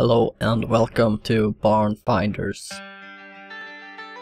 Hello and welcome to Barn Finders.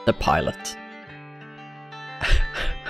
The pilot.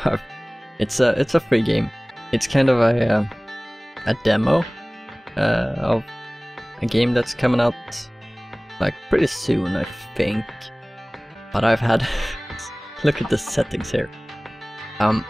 it's a it's a free game. It's kind of a uh, a demo uh, of a game that's coming out like pretty soon, I think. But I've had look at the settings here. Um,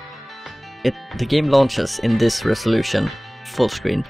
it the game launches in this resolution, full screen.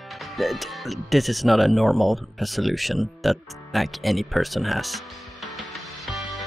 This is not a normal resolution that like any person has.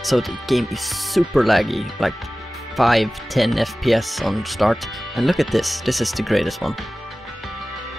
So the game is super laggy, like 5, 10 FPS on start. And look at this, this is the greatest one.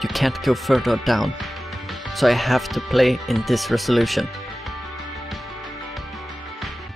You can't go further down. So I have to play in this resolution.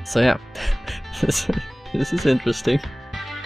So yeah, this is interesting.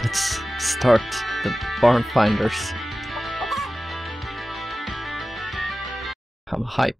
Let's start the barn finders. I'm hype.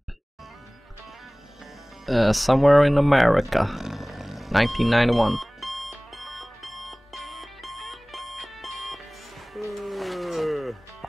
Uh, somewhere in America, 1991.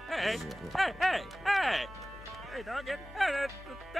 Hey, hey, hey, hey!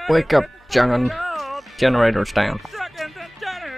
Wake up, John. Generator's down.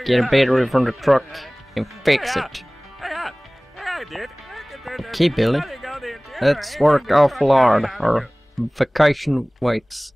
Get a battery from the truck and fix it. Okay, Billy. Let's work awful hard. Our vacation waits.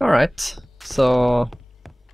Alright, so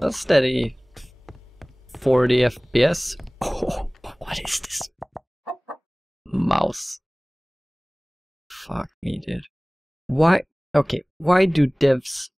a steady 40 FPS. Oh, what is this? Mouse. Fuck me, dude. Why? Okay, why do devs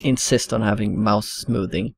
insist on having mouse smoothing?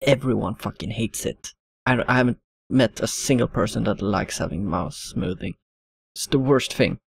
Everyone fucking hates it. I, I haven't met a single person that likes having mouse smoothing. It's the worst thing.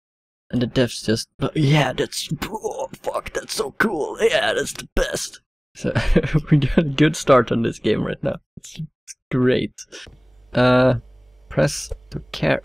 And the devs just, yeah, that's, oh, fuck, that's so cool. Yeah, that's the best. So we got a good start on this game right now. It's, it's great. Uh, press to care.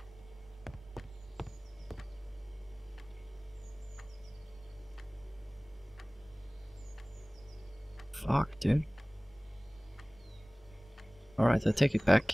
Fuck, dude. Alright, I take it back.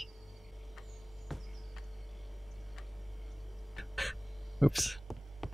Oops.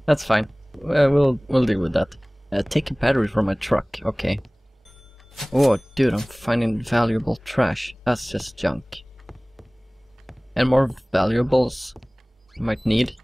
That's fine. Uh, we'll we'll deal with that. Uh, take a battery from my truck. Okay. Oh, dude, I'm finding valuable trash. That's just junk. And more valuables I might need.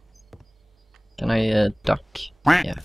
Can I uh, duck? Yeah.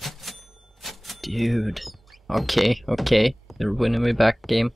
Dude. Okay, okay. You're winning me back, game.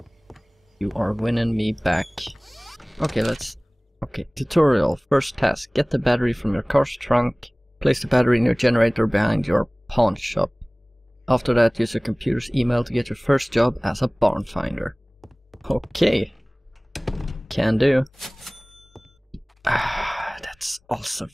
You are winning me back. Okay, let's... Okay, tutorial. First task. Get the battery from your car's trunk. Place the battery in your generator behind your pawn shop. After that, use your computer's email to get your first job as a barn finder. Okay. Can do. Ah, that's awesome.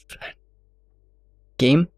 Game?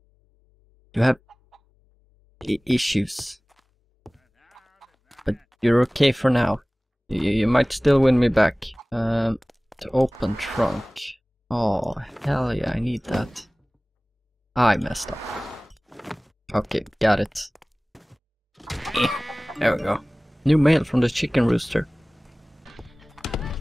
You have issues. But you're okay for now. You, you might still win me back. Um, to open trunk. Oh, hell yeah, I need that. Ah, I messed up. Okay, got it. There we go. New mail from the chicken rooster.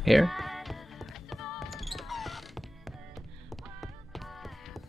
Here.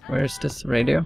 Where is this radio?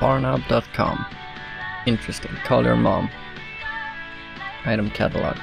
Barnab.com. Interesting. Call your mom. Item catalog.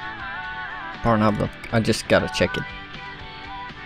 Barnab. I just gotta check it.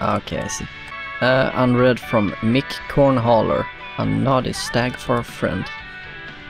Okay, I see. Uh, unread from Mick Cornhaller. A naughty stag for a friend.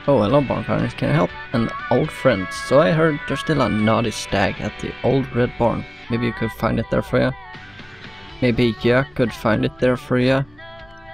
Oh, hello barn can I help? An old friend. So I heard there's still a naughty stag at the old red barn. Maybe you could find it there for you? Maybe you could find it there for you?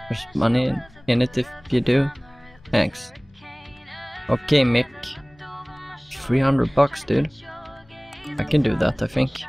There's money in it if you do? Thanks. Okay, Mick. 300 bucks, dude. I can do that, I think.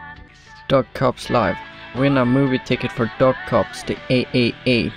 Dog Cops Live. Win a movie ticket for Dog Cops, the AAA,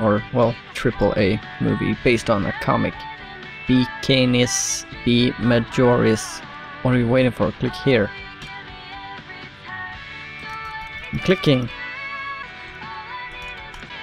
or, well, AAA movie based on a comic. B. Canis, B. Majoris. What are you waiting for? Click here. I'm clicking.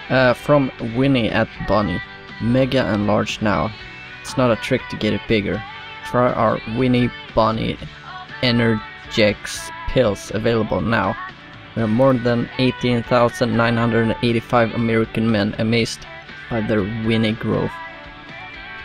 Uh, from Winnie at Bonnie. Mega and large now. It's not a trick to get it bigger. Try our Winnie Bonnie Energix pills available now. More than 18,985 American men amazed by their Winnie growth.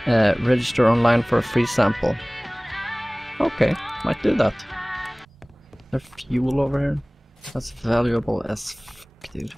Uh, register online for a free sample. Okay, might do that. There's fuel over here. That's valuable as fuck, dude.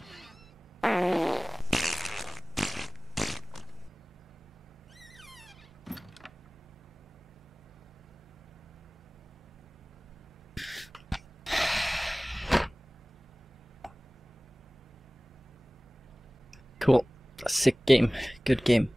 Cool. Sick game. Good game.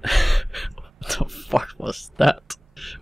what the fuck was that?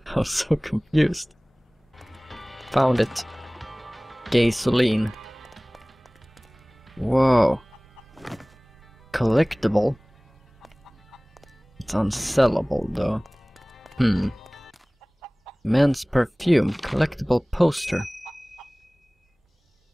I was so confused. Found it. Gasoline. Whoa. Collectible? It's unsellable though. Hmm. Men's perfume. Collectible poster.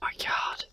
My god.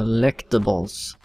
Collectibles.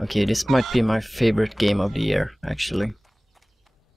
Okay, this might be my favorite game of the year, actually.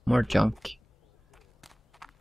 More junk.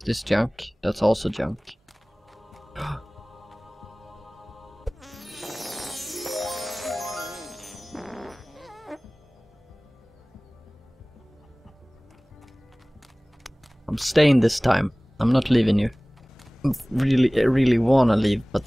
This junk, that's also junk. I'm staying this time. I'm not leaving you. Really, I really wanna leave, but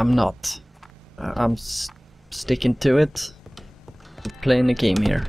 I'm not. Uh, I'm sticking to it. We're playing the game here.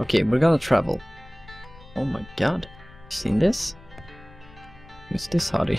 Okay, we're gonna travel. Oh my god. You seen this? Who's this hottie?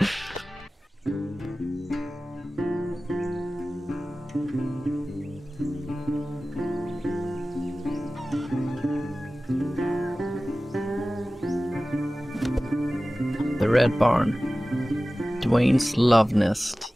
the Red Barn. Dwayne's Love Nest.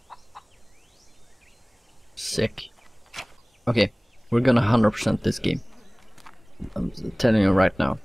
Sick. Okay, we're gonna 100% this game. I'm telling you right now.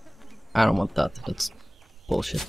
I don't want that. That's bullshit.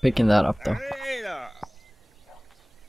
Picking that up though.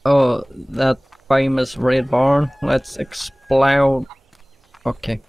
Oh, that famous red barn. Let's explode. Okay.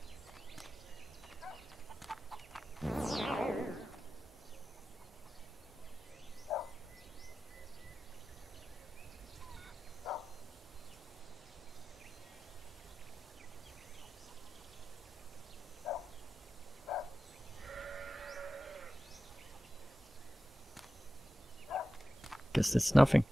Guess it's nothing.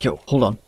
Yo, hold on.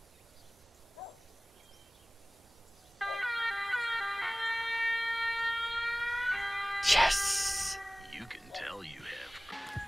Yes! You can tell you have.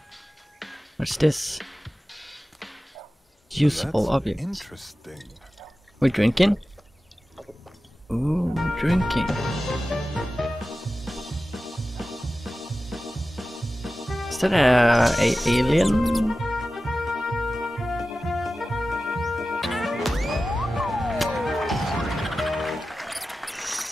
What's this? Usable That's objects. Interesting. We're drinking? Ooh, drinking. Is that a, a alien?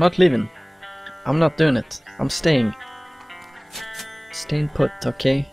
Not leaving. I'm not doing it. I'm staying. Staying put, okay?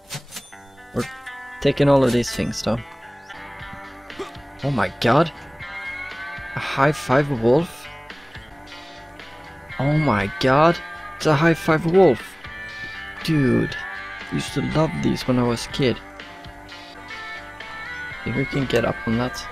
We're taking all of these things though. Oh my god. A high five wolf? Oh my god. It's a high five wolf. Dude. Used to love these when I was a kid. Think we can get up on that?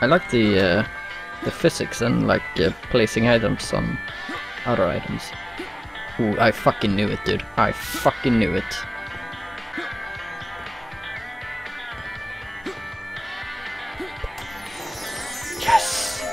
I like the uh, the physics and like uh, placing items on other items. Ooh, I fucking knew it, dude. I fucking knew it. Yes!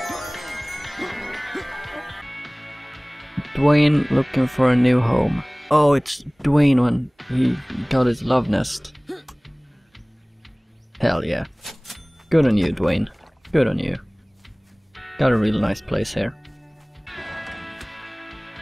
Dwayne looking for a new home. Oh, it's Dwayne when he got his love nest. Hell yeah. Good on you, Dwayne. Good on you. Got a really nice place here.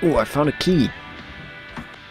Oh, I found a key.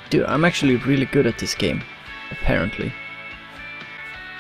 Dude, I'm actually really good at this game. Apparently.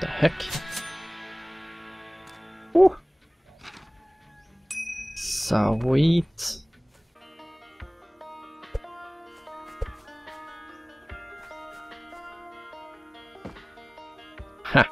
The heck? Oh. Sweet. Ha.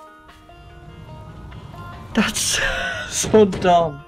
That's so dumb.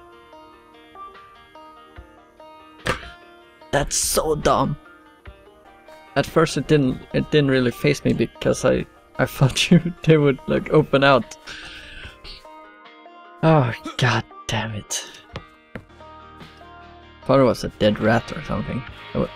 That's so dumb. At first it didn't it didn't really phase me because I I thought you they would like open out. Oh god damn it. Thought it was a dead rat or something. Oh,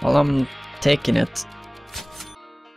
Well, I'm taking it.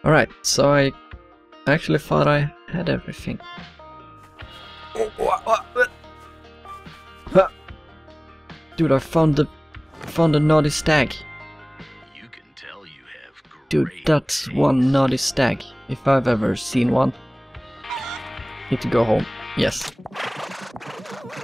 Alright, so I actually thought I had everything. Dude, I found the found a naughty stag. You can tell you have Dude, that's one naughty stag, if I've ever seen one. Need to go home. Yes.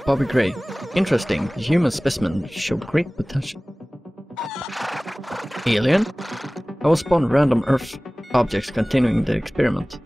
Bobby Gray. Interesting. Human specimen showed great potential. Alien? I will spawn random Earth objects continuing the experiment.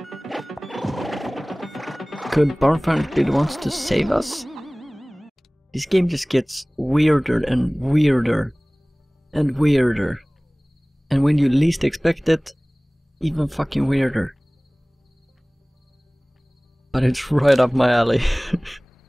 Could Barnfire be the ones to save us? This game just gets weirder and weirder and weirder. And when you least expect it, even fucking weirder. But it's right up my alley.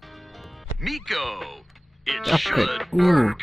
Miko! It Upgrade. should work.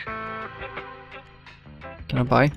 Can I buy?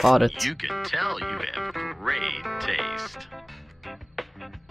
Bought it. You can tell you have great taste.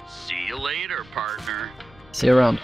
See you later, partner. See you around.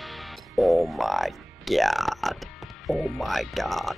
Oh my god. Oh my god.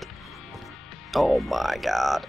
Oh my god.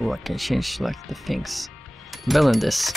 Oh, I can change like the things. Bell in this.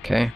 Okay.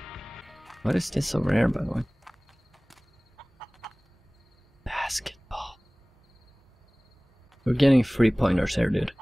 What is this over here, by the way? Basketball. We're getting three pointers here, dude.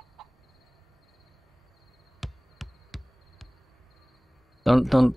Don't, don't,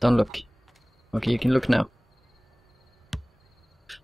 don't look. Okay, you can look now.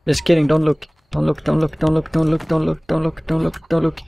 Just kidding, don't look. Don't look, don't look, don't look, don't look, don't look, don't look, don't look, don't look.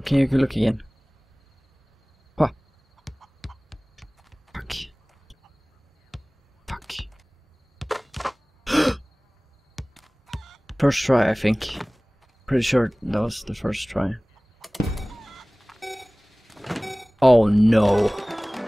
Okay, you can look again. Huh. Fuck. Fuck. first try, I think. Pretty sure that was the first try. Oh no.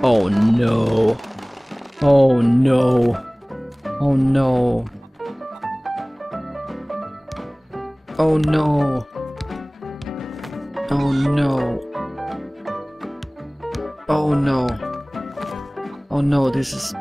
Oh no. Oh no. Oh no. Oh no. Oh no. Oh no. Oh no, this is...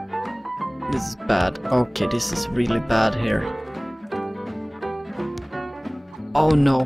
This is bad. Okay, this is really bad here. Oh no.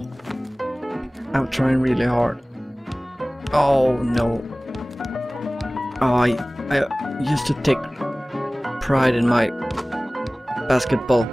I'm trying really hard. Oh no. Oh, I, I used to take pride in my basketball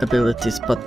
abilities, but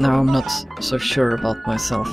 now I'm not so sure about myself.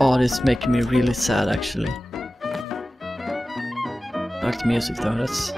Oh, this is making me really sad actually. I like the music though, that's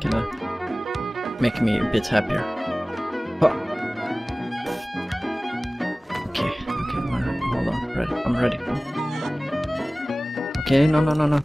gonna make me a bit happier. Huh. Ready, I'm ready. Okay, no, no, no, no.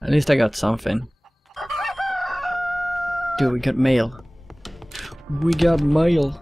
At least I got something. Dude, we got mail. We got mail.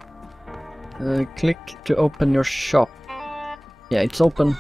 Uh, click to open your shop. Yeah, it's open.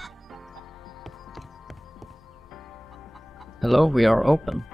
Hello, we are open.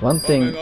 One thing,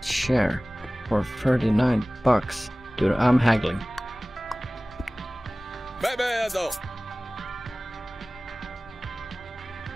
share for 39 bucks. Dude, I'm haggling.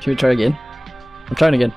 Should we try again? I'm trying again.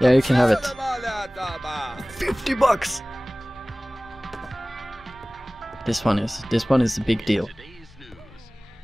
Yeah, you can have it. 50 bucks! This one is, this one is a big deal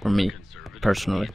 for me, personally.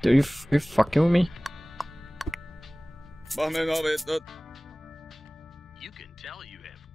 Dude, you, you fucking with me?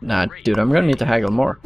Nah, dude, I'm gonna need to haggle more.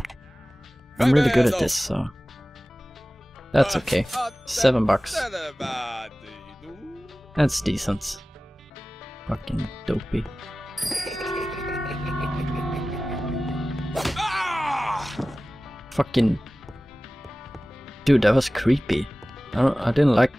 I'm really good at this, so... That's okay. Seven bucks. That's decent. Fucking dopey. Fucking... Dude, that was creepy. I, I didn't like...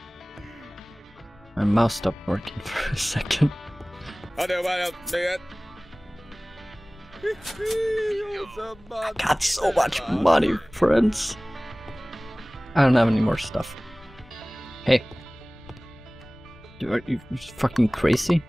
My mouse stopped working for a second. I don't want to do it. I got so much money, friends. I don't have any more stuff. Hey. Dude, are you fucking crazy?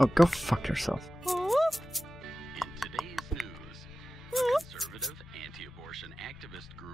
Oh, go fuck yourself.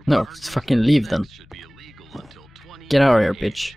No, fucking leave then. should be illegal until 20 Get out of here, bitch.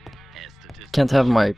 Can't have my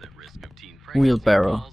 wheelbarrow.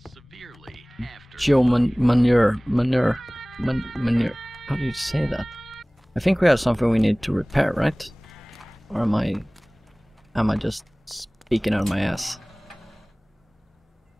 Joe man manure, manure, man manure. How do you say that? I think we have something we need to repair, right? Or am I, am I just speaking out of my ass?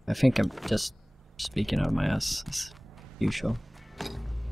I think I'm just speaking out of my ass as usual.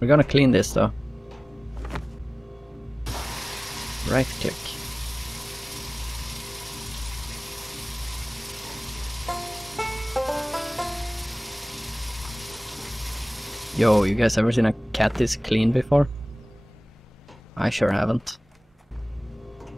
We're gonna clean this though. Right click. Yo, you guys ever seen a cat this clean before? I sure haven't.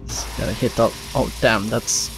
It's gotta hit up. Oh damn, that's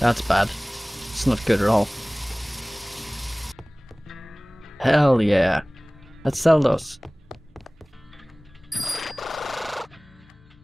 that's bad. It's not good at all. Hell yeah. Let's sell those.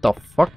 The fuck?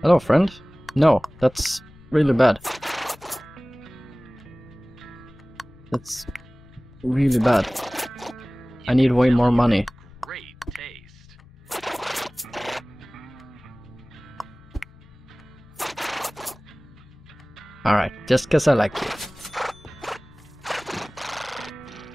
Hello friend? No, that's really bad. That's really bad. I need way more money. Alright, just cause I like you.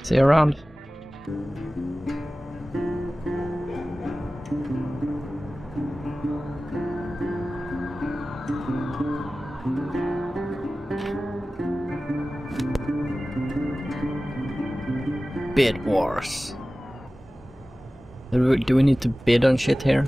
See you around. Bid wars. Do we, need to bid on shit here?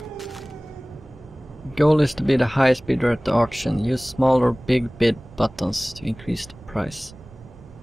Goal is to be the highest bidder at the auction. Use small or big bid buttons to increase the price.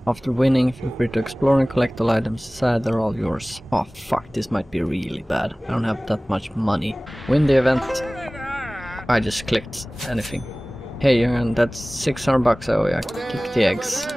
After winning, feel free to explore and collect all items. Decide they're all yours. Oh fuck, this might be really bad. I don't have that much money. Win the event. I just clicked anything. Hey, and that's 600 bucks oh yeah. Kick the eggs.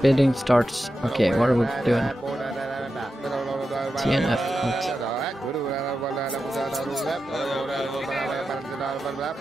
Bidding starts. Okay, what are we doing? TNF.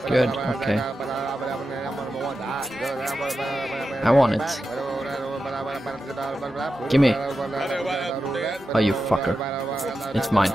Good, okay. I want it. Gimme. Oh, you fucker. It's mine.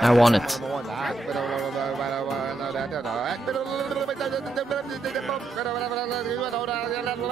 I want it.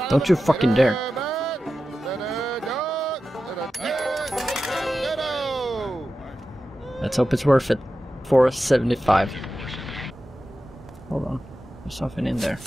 Don't you fucking dare. Let's hope it's worth it. 475. Hold on. There's something in there.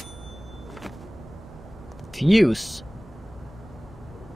Fuse.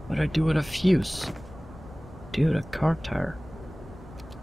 What do I do with a fuse? Dude, a car tire.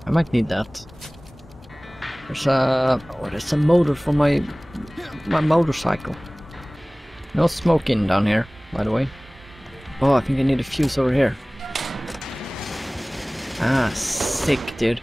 I might need that. There's a oh, there's a motor for my my motorcycle. No smoking down here, by the way. Oh, I think I need a fuse over here. Ah, sick, dude.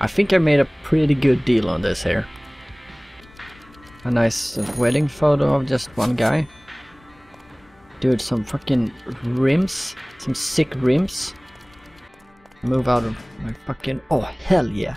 I think I made a pretty good deal on this here. A nice wedding photo of just one guy. Dude, some fucking rims. Some sick rims. Move out of my fucking... Oh, hell yeah.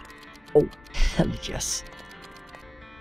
Oh, hell yes.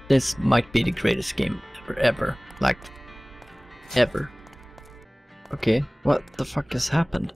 This might be the greatest game ever, ever. Like, ever. Okay, what the fuck has happened?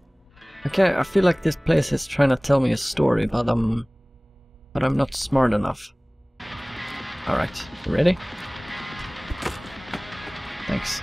Okay, I feel like this place is trying to tell me a story, but um, but I'm not smart enough. All right, ready? Thanks.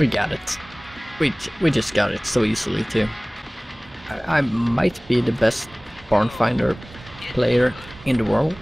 We got it. We we just got it so easily too. I, I might be the best barn finder player in the world.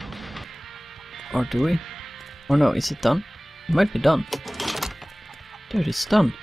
Or do we? Or no, is it done? It might be done. Dude, it's done.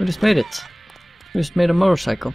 We just made it. We just made a motorcycle.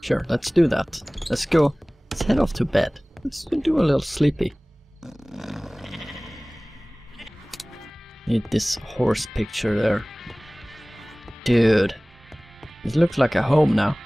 Sure, let's do that. Let's go. Let's head off to bed. Let's do a little sleepy. Need this horse picture there. Dude. It looks like a home now.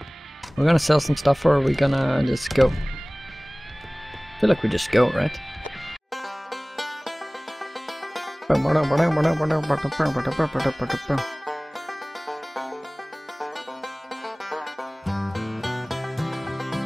We're gonna sell some stuff or are we gonna just go? I feel like we just go, right?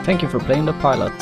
Thank you for playing the pilot.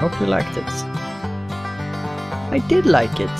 Hope you liked it. I did like it.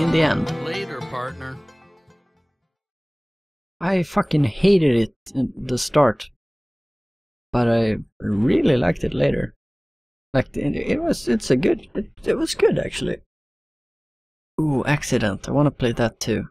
In the end. I fucking hated it in the start. But I really liked it later. Like, it, was, it's a good, it, it was good actually. Ooh, Accident, I wanna play that too.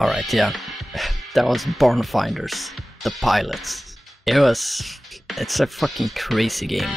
Alright, yeah. that was Barn Finders, the pilots. It was, it's a fucking crazy game.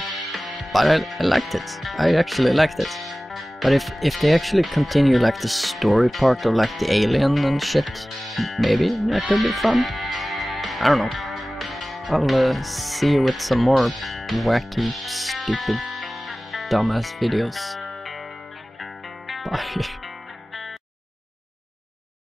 But I, I liked it. I actually liked it. But if if they actually continue like the story part of like the alien and shit, maybe that could be fun. I don't know. I'll uh, see you with some more wacky, stupid, dumbass videos. Bye.